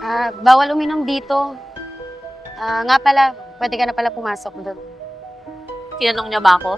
Ah, bawal uminom dito. Ah, nga pala, pwede ka na pala pumasok doon. Tinanong niya ba ako?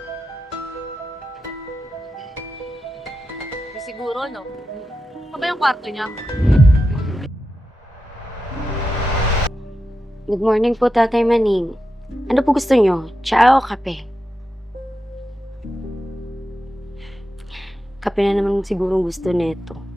Siguro, no? Ano ba yung kwarto niya? Good morning po, Tatay Maning. Ano po gusto nyo? Tsa o kape? Kape na naman siguro gusto neto.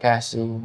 Cassie,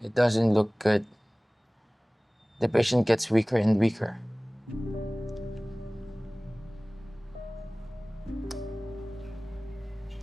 it doesn't look good. The patient gets weaker and weaker.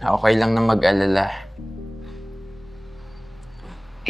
Okay lang na mag-alala.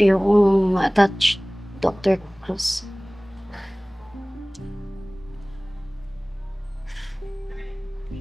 Ayokong ma-attach, Dr. Cruz.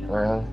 Well,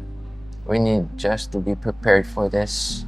we need just to be prepared for this.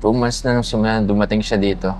Two months na nung simula dumating siya dito.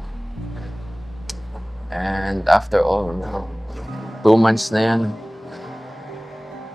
And after all, no, two months na yan.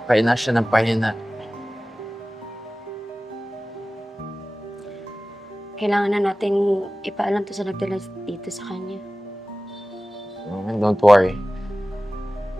Pahina siya ng pahina. Kailangan na natin ipaalam to sa nagdala dito sa kanya. Mm, Don't worry.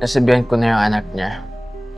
Nasabihan ko na yung anak niya.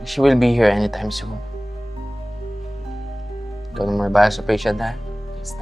She will be here anytime soon. Ikaw na muna sa patient ha? Yes,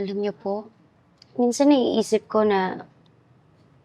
Alam niyo po, minsan naiisip ko na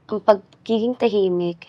ang pagiging tahimik,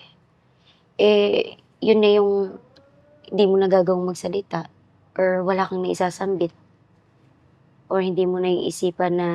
eh, yun na yung hindi mo nagagawang magsalita or wala kang naisasambit or hindi mo naiisipan na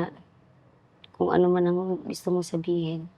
kung ano man ang gusto mong sabihin.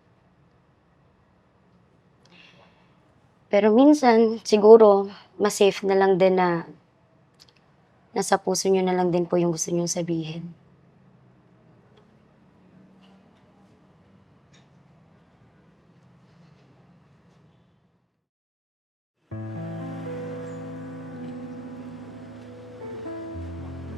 Pero minsan, siguro, mas safe na lang din na nasa puso nyo na lang din po yung gusto nyo sabihin.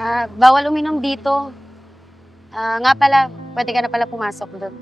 Ah, bawal uminom dito. Ah, nga pala, pwede ka na pala pumasok doon.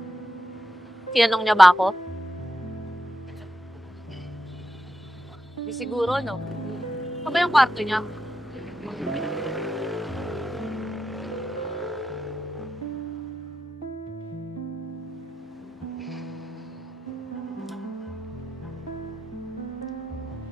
Tinanong niya ba ako? Di siguro, no? Ano ba yung kwarto niya?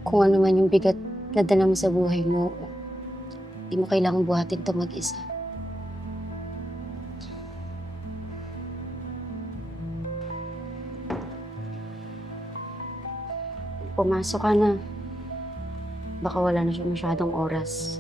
kung ano man yung bigat na dala mo sa buhay mo, di mo kailangang buhatin to mag-isa. Pumasok ka na. Baka wala na siya masyadong oras.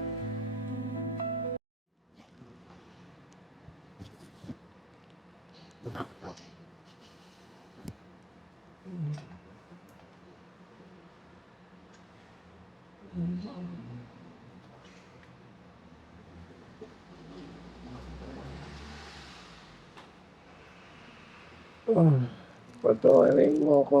Patawarin mo ako.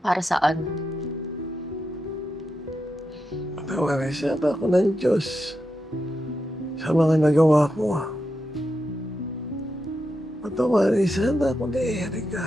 Para saan? Patawarin siya ako ng Diyos sa mga nagawa ko. Patawarin sana ako ni Erika.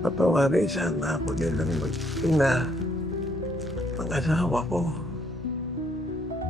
Patawarin sana ako nilang mag-ina ng asawa ko.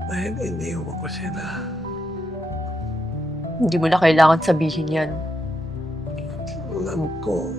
Dahil iniwan ko sila. Hindi mo na kailangan sabihin yan. Alam ko,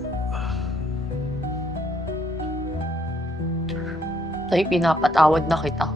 Tayo pinapatawad na kita.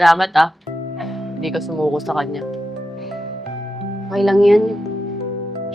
Salamat ah. Hindi ka sumuko sa kanya. Okay lang yan.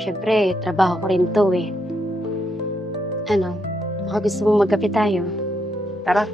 Siyempre, trabaho ko rin to eh. Ano? Baka gusto mo magkape tayo. Tara.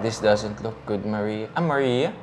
This doesn't look good, Maria. Ah, Maria?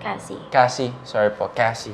Kasi. Cassie. Sorry po, Cassie.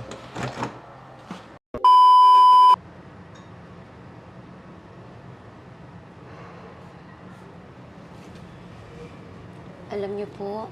Alam niyo po,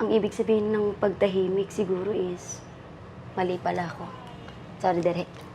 ang ibig sabihin ng pagtahimik siguro is mali pala ako. Sorry, Dere.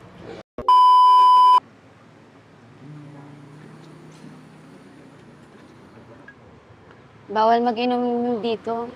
Bawal mag-inom dito.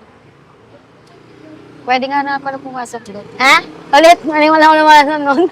Pwede nga na pala pumasok ulit. Ha? Ulit? Mali wala ako naman nun.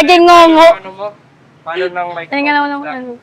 Naging ngongo. Ano mo? Paano nang mic Hindi nga naman naman.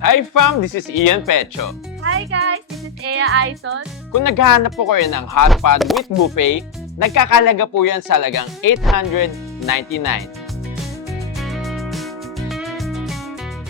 Hi fam, this is Ian Pecho. Hi guys, this is Ea Aizon. Kung naghahanap po kayo ng hot pot with buffet, nagkakalaga po yan sa lagang 899.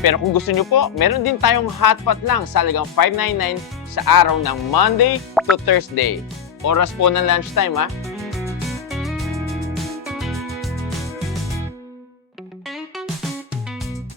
Pero kung gusto nyo po, meron din tayong hot pot lang sa lagang 599 sa araw ng Monday to Thursday. Oras po ng lunchtime ha.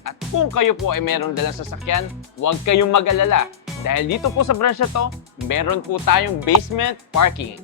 At kung kayo po ay meron dalang sasakyan, huwag kayong mag-alala. Dahil dito po sa branch na to, meron po tayong basement parking.